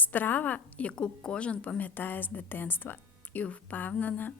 Страва, яку кожен пам'ятає з дитинства і впевнена,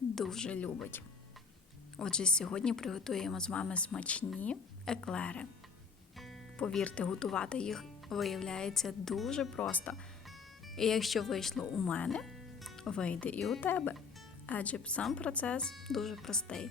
дуже любить. Отже, сьогодні приготуємо з вами смачні еклери. Повірте, готувати їх виявляється дуже просто. І якщо вийшло у мене, вийде і у тебе. Адже сам процес дуже простий.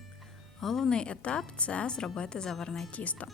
Головний етап це зробити заварне тісто.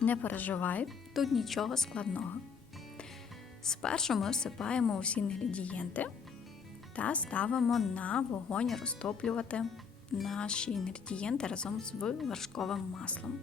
Не переживай, тут нічого складного. Спершу ми всипаємо усі інгредієнти та ставимо на вогонь розтоплювати наші інгредієнти разом з вершковим маслом.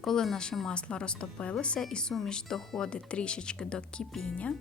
Коли наше масло розтопилося і суміш доходить трішечки до кипіння,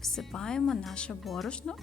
всипаємо наше борошно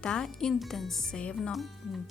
та інтенсивно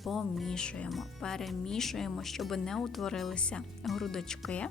помішуємо, перемішуємо, щоб не утворилися грудочки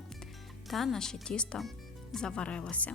та наше тісто заварилося.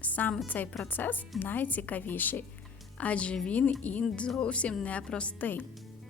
Саме цей процес найцікавіший, адже він і зовсім непростий.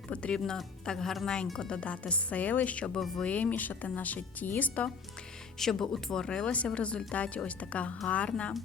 Потрібно так гарненько додати сили, щоб вимішати наше тісто, щоб утворилася в результаті ось така гарна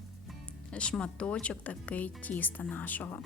шматочок такий тіста нашого.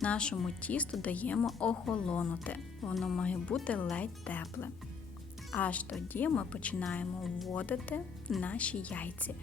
Нашому тісту даємо охолонути, воно має бути ледь тепле. Аж тоді ми починаємо вводити наші яйці.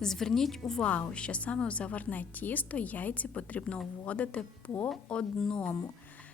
Зверніть увагу, що саме в заварне тісто яйці потрібно вводити по одному.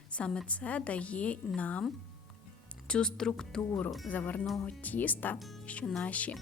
Саме це дає нам цю структуру заварного тіста, що наші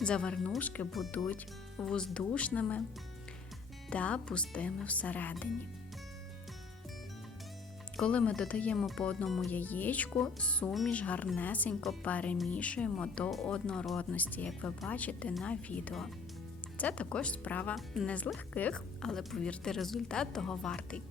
заварнушки будуть воздушними та пустими всередині. Коли ми додаємо по одному яєчку, суміш гарнесенько перемішуємо до однородності, як ви бачите на відео. Це також справа не з легких, але повірте, результат того вартий.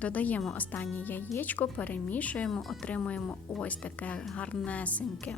Додаємо останнє яєчко, перемішуємо, отримуємо ось таке гарнесеньке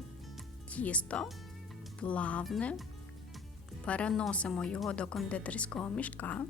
тісто, плавне, переносимо його до кондитерського мішка.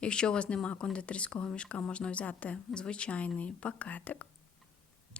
Якщо у вас немає кондитерського мішка, можна взяти звичайний пакетик,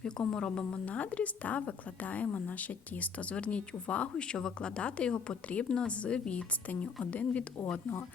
в якому робимо надріз та викладаємо наше тісто. Зверніть увагу, що викладати його потрібно з відстанню один від одного,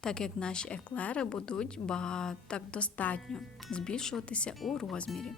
так як наші еклери будуть багато, так достатньо збільшуватися у розмірі.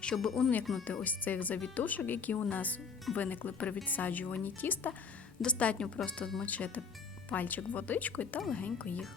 Щоб уникнути ось цих завітушок, які у нас виникли при відсаджуванні тіста, достатньо просто змочити пальчик водичкою та легенько їх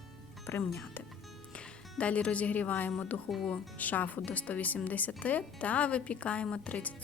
примняти. Далі розігріваємо духову шафу до 180 та випікаємо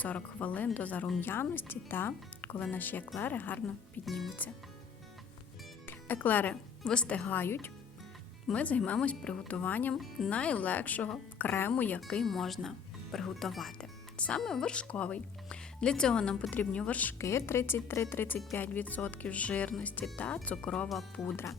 30-40 хвилин до зарум'яності та коли наші еклери гарно піднімуться. Еклери вистигають. Ми займемось приготуванням найлегшого крему, який можна приготувати. Саме вершковий. Для цього нам потрібні вершки 33-35% жирності та цукрова пудра.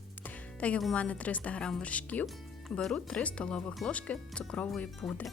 Так як у мене 300 г вершків, беру 3 столових ложки цукрової пудри.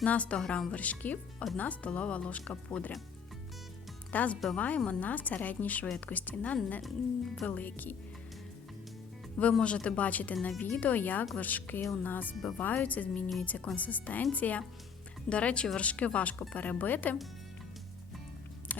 На 100 г вершків 1 столова ложка пудри. Та збиваємо на середній швидкості, на великій. Ви можете бачити на відео, як вершки у нас збиваються, змінюється консистенція. До речі, вершки важко перебити.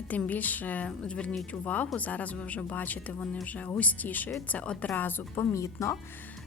Тим більше зверніть увагу, зараз ви вже бачите, вони вже густішають, це одразу помітно.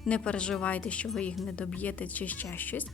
Не переживайте, що ви їх не доб'єте чи ще щось.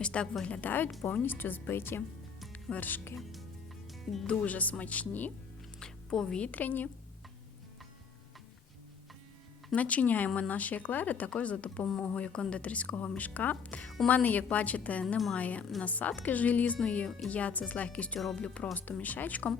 Ось так виглядають повністю збиті вершки. Дуже смачні, повітряні. Начиняємо наші еклери також за допомогою кондитерського мішка. У мене, як бачите, немає насадки желізної, я це з легкістю роблю просто мішечком.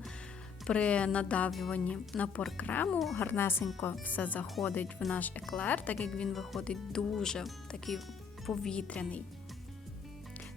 При надавлюванні напор крему гарнесенько все заходить в наш еклер, так як він виходить дуже такий повітряний.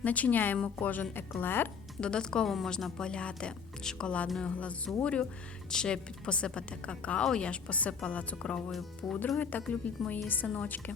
Начиняємо кожен еклер, додатково можна поляти шоколадною глазурю чи посипати какао. Я ж посипала цукровою пудрою, так люблять мої синочки.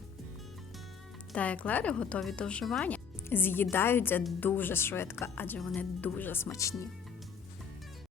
Та еклери готові до вживання. З'їдаються дуже швидко, адже вони дуже смачні.